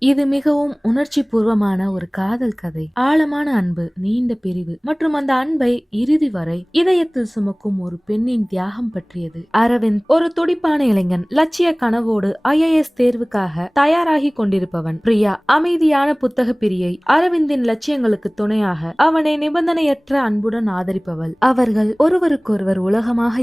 இது மிகவும் உணர்ச்சி பூர்வமான ஒரு காதல் கதை. ஆழமான அன்பு நீண்ட பிரிவு மற்றும் அந்த அன்பை இறுதி வரை இதயத்தில் சுமக்கும் ஒரு பெண்ணின் தியாகம் பற்றியது. அரவிந்த் ஒரு துடிப்பான இளைஞன் லட்சிய கனவோடு ஐஏஎஸ் தேர்வுக்காக தயாராகி கொண்டிருப்பவன் பிரியா. அமைதியான புத்தக பிரியை அரவிந்தின் லட்சியங்களுக்கு துணையாக அவனை நிபந்தனையற்ற அன்புடன் ஆதரிப்பவள். அவர்கள் ஒருவருக்கொருவர் உலகமாக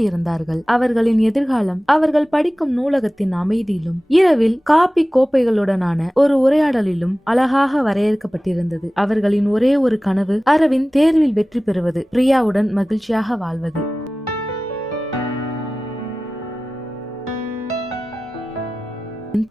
இருந்தார்கள். அவர்களின் எதிர்காலம் அவர்கள் படிக்கும் நூலகத்தின் அமைதியிலும் இரவில் காப்பி கோப்பைகளுடனான ஒரு உரையாடலிலும் அழகாக வரையறுக்கப்பட்டிருந்தது. அவர்களின் ஒரே ஒரு கனவு அரவிந்த் தேர்வில் வெற்றி பெறுவது பிரியாவுடன் மகிழ்ச்சியாக வாழ்வது.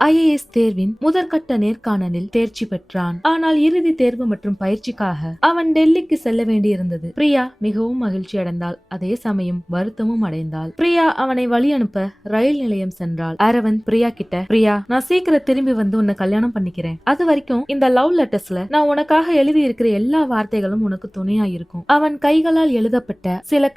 ஐஏஎஸ் தேர்வின் முதற்கட்ட நேர்காணலில் தேர்ச்சி பெற்றான். ஆனால் இறுதி தேர்வு மற்றும் பயிற்சிக்காக அவன் டெல்லிக்கு செல்ல வேண்டியிருந்தது. பிரியா மிகவும் மகிழ்ச்சி அடைந்தாள். அதே சமயம் வருத்தமும் அடைந்தாள். பிரியா அவனை வழி அனுப்ப ரயில் நிலையம் சென்றாள். அரவிந்த் பிரியா கிட்ட பிரியா நான் சீக்கிரம் திரும்பி வந்து உன்னை கல்யாணம் பண்ணிக்கிறேன். அது வரைக்கும் இந்த லவ் லெட்டர்ஸ்ல நான் உனக்காக எழுதி இருக்கிற எல்லா வார்த்தைகளும் உனக்கு துணையா இருக்கும் அவன் கைகளால் எழுதப்பட்ட சில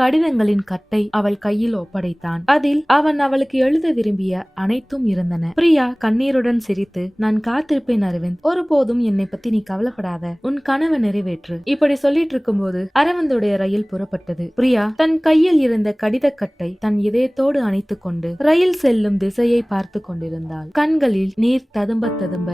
கடிதங்களின் கட்டை அவள் கையில் ஒப்படைத்தான். அதில் அவன் அவளுக்கு எழுத விரும்பிய அனைத்தும் இருந்தன. பிரியா கண்ணீருடன் சிரித்து நான் காத்திருப்பேன் அரவிந்த். ஒருபோதும் என்னை பத்தி நீ கவலைப்படாத. உன் கனவை நிறைவேற்று. இப்படி சொல்லிட்டு இருக்கும்போது அரவிந்துடைய ரயில் புறப்பட்டது. பிரியா தன் கையில் இருந்த கடிதக்கட்டை தன் இதயத்தோடு அணைத்துக் கொண்டு ரயில் செல்லும் திசையை பார்த்து கொண்டிருந்தாள். கண்களில் நீர் ததும்ப ததும்ப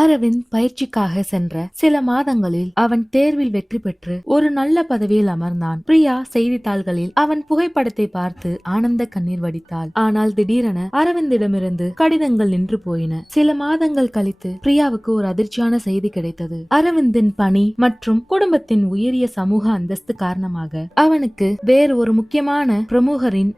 அரவிந்த் பயிற்சிக்காக சென்ற சில மாதங்களில் அவன் தேர்வில் வெற்றி பெற்று ஒரு நல்ல பதவியில் அமர்ந்தான். பிரியா செய்தித்தாள்களில் அவன் புகைப்படத்தை பார்த்து ஆனந்த கண்ணீர் வடித்தாள். ஆனால் திடீரென அரவிந்திடமிருந்து கடிதங்கள் நின்று போயின. சில மாதங்கள் கழித்து பிரியாவுக்கு ஒரு அதிர்ச்சியான செய்தி கிடைத்தது. அரவிந்தின் பணி மற்றும் குடும்பத்தின் உயரிய சமூக அந்தஸ்து காரணமாக அவனுக்கு வேறு ஒரு முக்கியமான பிரமுகரின்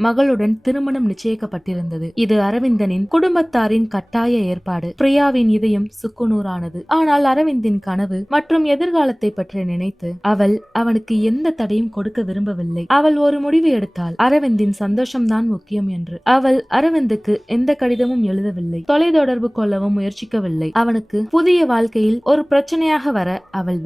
மகளுடன் திருமணம் நிச்சயிக்கப்பட்டிருந்தது. இது அரவிந்தனின் குடும்பத்தாரின் கட்டாய ஏற்பாடு. பிரியாவின் இதயம் சுக்குநூறானது ஆனால் அரவிந்தின் கனவு மற்றும் எதிர்காலத்தை பற்றி நினைத்து அவள் அவனுக்கு எந்த தடையும் கொடுக்க விரும்பவில்லை. அவள் ஒரு முடிவு எடுத்தாள். அரவிந்தின் சந்தோஷம்தான் முக்கியம் என்று. அவள் அரவிந்துக்கு எந்த கடிதமும் எழுதவில்லை. தொலைத்தொடர்பு கொள்ளவும் முயற்சிக்கவில்லை. அவனுக்கு புதிய வாழ்க்கையில் ஒரு பிரச்சனையாக வர அவள்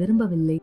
விரும்பவில்லை.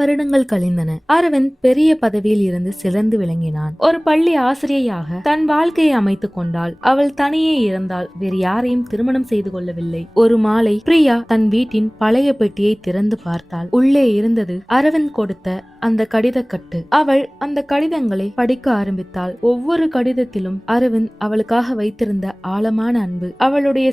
வருடங்கள் கழிந்தன. அரவிந்த் பெரிய பதவியில் இருந்து சிறந்து விளங்கினான். ஒரு பள்ளி ஆசிரியையாக தன் வாழ்க்கையை அமைத்துக் கொண்டாள் அவள் தனியே இருந்தால் வேறு யாரையும் திருமணம் செய்து கொள்ளவில்லை. ஒரு மாலை பிரியா தன் வீட்டின் பழைய பெட்டியை திறந்து பார்த்தாள். உள்ளே இருந்தது அரவிந்த் கொடுத்த அந்த கடிதக்கட்டு. அவள் அந்த கடிதங்களை படிக்க ஆரம்பித்தாள். ஒவ்வொரு கடிதத்திலும் அரவிந்த் அவளுக்காக வைத்திருந்த ஆழமான அன்பு அவளுடைய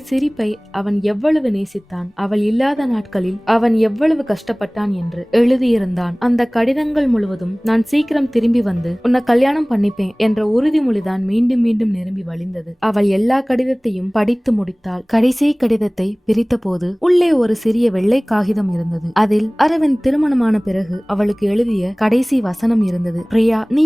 சிரிப்பை அவன் எவ்வளவு நேசித்தான் அவள் இல்லாத நாட்களில் அவன் எவ்வளவு கஷ்டப்பட்டான் என்று எழுதியிருந்தான். இருந்தான். அந்த கடிதங்கள் முழுவதும் நான் சீக்கிரம் திரும்பி வந்து உன்னை கல்யாணம் பண்ணிப்பேன் என்ற உறுதிமொழிதான் மீண்டும் மீண்டும் நிரம்பி வழிந்தது. அவள் எல்லா கடிதத்தையும் படித்து முடித்தாள். கடைசி கடிதத்தை பிரித்த போது உள்ளே ஒரு சிறிய வெள்ளை காகிதம் இருந்தது. அதில் அரவிந்த் திருமணமான பிறகு அவளுக்கு எழுதிய கடைசி வசனம் இருந்தது. பிரியா நீ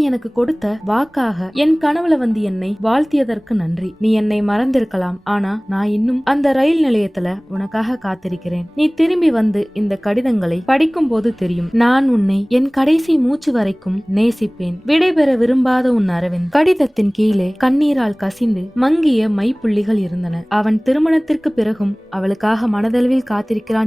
எனக்கு கொடுத்த வாக்காக என் கனவுல வந்து என்னை வாழ்த்தியதற்கு நன்றி. நீ என்னை மறந்திருக்கலாம். ஆனா நான் இன்னும் அந்த ரயில் நிலையத்துல உனக்காக காத்திருக்கிறேன். நீ திரும்பி வந்து இந்த கடிதங்களை படிக்கும் போது தெரியும். நான் உன்னை என் கடைசி மூச்சு வரைக்கும் நேசிப்பேன். விடைபெற விரும்பாத உன் அரவிந்த். கடிதத்தின் கீழே கண்ணீரால் கசிந்து மங்கிய மைப்புள்ளிகள் இருந்தன. அவன் திருமணத்திற்கு பிறகும் அவளுக்காக மனதளவில் காத்திருக்கிறான்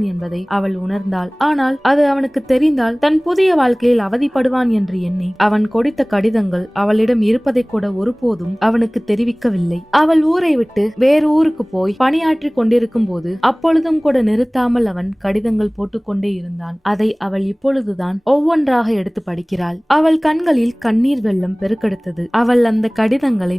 என்பதை அவள் உணர்ந்தாள். ஆனால் அது அவனுக்கு தெரிந்தால் தன் புதிய வாழ்க்கையில் அவதிப்படுவான் என்று எண்ணி அவன் கொடுத்த கடிதங்கள் அவளிடம் இருப்பதை கூட ஒருபோதும் அவனுக்கு தெரிவிக்கவில்லை. அவள் ஊரை விட்டு வேறு ஊருக்கு போய் பணியாற்றி கொண்டிருக்கும் போது அப்பொழுதும் கூட நிறுத்தாமல் அவன் கடிதங்கள் போட்டுக்கொண்டே இருந்தான். அதை அவள் இப்பொழுது அப்போதுதான் ஒவ்வொன்றாக எடுத்து படிக்கிறாள். அவள் கண்களில் கண்ணீர் வெள்ளம் பெருக்கெடுத்தது. அவள் அந்த கடிதங்களை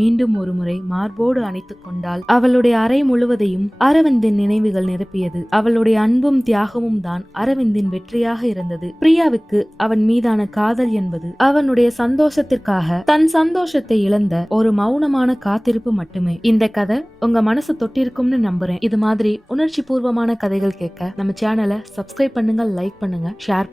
மீண்டும் ஒருமுறை மார்போடு அணைத்துக் கொண்டாள். அவளுடைய அறை முழுவதையும் அரவிந்தின் நினைவுகள் நிரப்பியது. அவளுடைய அன்பும் தியாகமும் தான் அரவிந்தின் வெற்றியாக இருந்தது. பிரியாவுக்கு அவன் மீதான காதல் என்பது அவனுடைய சந்தோஷத்திற்காக தன் சந்தோஷத்தை இழந்த ஒரு மௌனமான காத்திருப்பு மட்டுமே. இந்த கதை உங்க மனசு தொட்டிருக்கும்னு நம்புறேன். இது மாதிரி உணர்ச்சி பூர்வமான கதைகள் கேட்க நம்ம சேனலை சப்ஸ்கிரைப் பண்ணுங்க லைக் பண்ணுங்க ஷேர்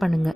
பண்ணுங்க.